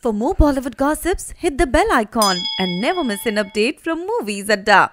For more Bollywood gossips, hit the bell icon and never miss an update from Movies Adda.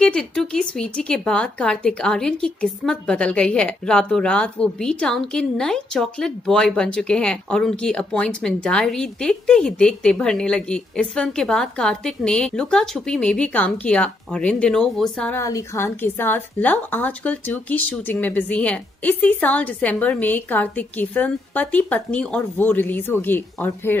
के टिट्टू की स्वीटी के बाद कार्तिक आर्यन की किस्मत बदल गई है। रातों रात वो बी टाउन के नए चॉकलेट बॉय बन चुके हैं और उनकी अपॉइंटमेंट डायरी देखते ही देखते भरने लगी। इस फ़िल्म के बाद कार्तिक ने लुका छुपी में भी काम किया और इन दिनों वो सारा अली खान के साथ लव आजकल टू की शूटिंग में बिज़ी है। इसी साल दिसंबर में कार्तिक की फ़िल्म पति पत्नी और वो रिलीज़ होगी और फिर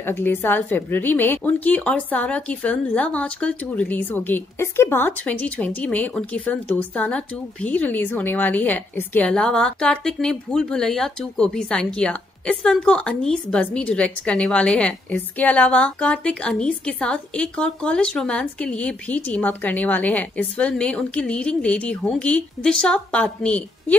अगले साल फरवरी में उनकी और सारा की film Love Aajkal two release होगी। इसके बाद 2020 में उनकी फ़िल्म दोस्ताना टू भी रिलीज़ होने वाली है। इसके अलावा कार्तिक ने भूल भुलैया टू को भी साइन किया। इस फ़िल्म को अनीस बजमी डायरेक्ट करने वाले हैं। इसके अलावा कार्तिक अनीस के साथ एक और कॉलेज रोमांस के लिए भी टीम अप करने वाले हैं। इस फ़िल्म में उनकी लीडिंग लेडी होंगी दिशा पाटनी। ये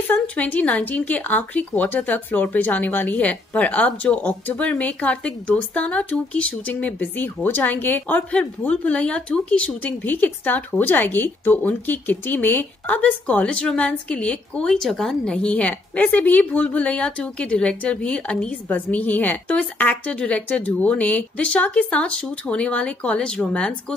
फ़िल्म 2019 के आखिरी क्वार्टर तक फ्लोर पे जाने वाली है। पर अब जो अक्टूबर में कार्तिक दोस्ताना टू की शूटिंग में बिज़ी हो जाएँगे और फिर भूल भुलैया टू की शूटिंग भी किक स्टार्ट हो जाएगी तो उनकी किट्टी में अब इस कॉलेज रोमांस के लिए कोई जगह नहीं है। वैसे भी भूल भुलैया टू के डायरेक्टर भी अनीस बजमी ही है। तो इस एक्टर डायरेक्टर डुओ ने दिशा के साथ शूट होने वाले कॉलेज रोमांस को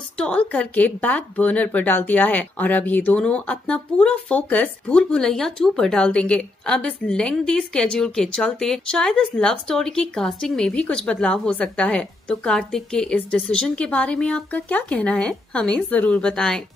स्टॉल करके बैक बर्नर पर डाल दिया है। और अब ये दोनों अपना पूरा फोकस भूल भुलैया टू पर डाल देंगे अब इस लेंथी स्केड्यूल के चलते शायद इस लव स्टोरी की कास्टिंग में भी कुछ बदलाव हो सकता है तो कार्तिक के इस डिसीज़न के बारे में आपका क्या कहना है, हमें ज़रूर बताएँ।